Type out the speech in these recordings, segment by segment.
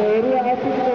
Categoría A5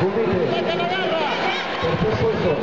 Benítez. Tercer puesto,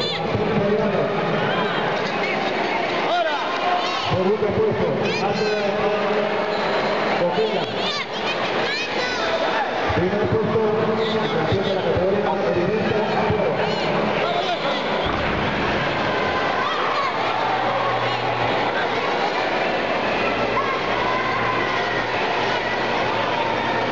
puesto,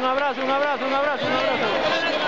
un abrazo, un abrazo, un abrazo, un abrazo.